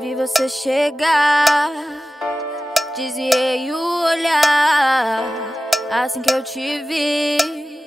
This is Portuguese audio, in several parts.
Vi você chegar, desviei o olhar assim que eu te vi.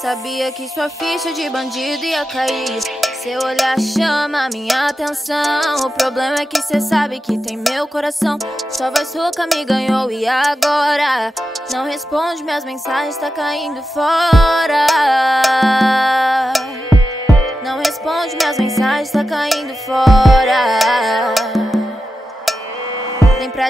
Sabia que sua ficha de bandido ia cair. Seu olhar chama minha atenção. O problema é que cê sabe que tem meu coração. Sua voz rouca me ganhou e agora? Não responde minhas mensagens, tá caindo fora.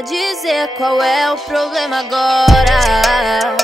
Dizer qual é o problema agora.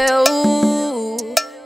Eu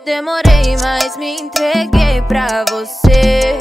demorei, mas me entreguei pra você.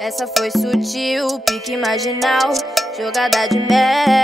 Essa foi sutil, pique marginal, jogada de mestre.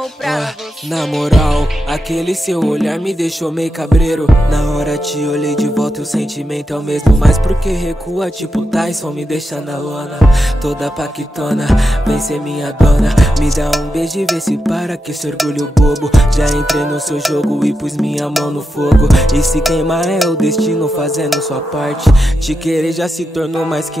Na moral, aquele seu olhar me deixou meio cabreiro. Na hora te olhei de volta e o sentimento é o mesmo. Mas por que recua, tipo Tyson, me deixa na lona? Toda paquitona, vem ser minha dona. Me dá um beijo e vê se para que esse orgulho bobo. Já entrei no seu jogo e pus minha mão no fogo. E se queimar é o destino fazendo sua parte. Te querer já se tornou mais que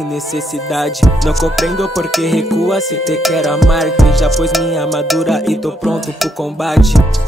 necessidade. Não compreendo por que recua se te quer amar. Que já pôs minha armadura e tô pronto pro combate.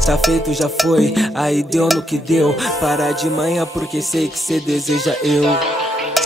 Tá feito, já foi, aí deu no que deu. Para de manhã porque sei que cê deseja eu.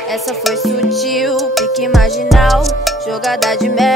Essa foi sutil, pique marginal, jogada de mestre.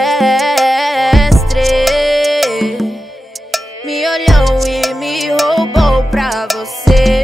Me olhou e me roubou pra você.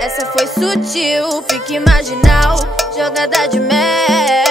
Essa foi sutil, pique marginal, jogada de mestre.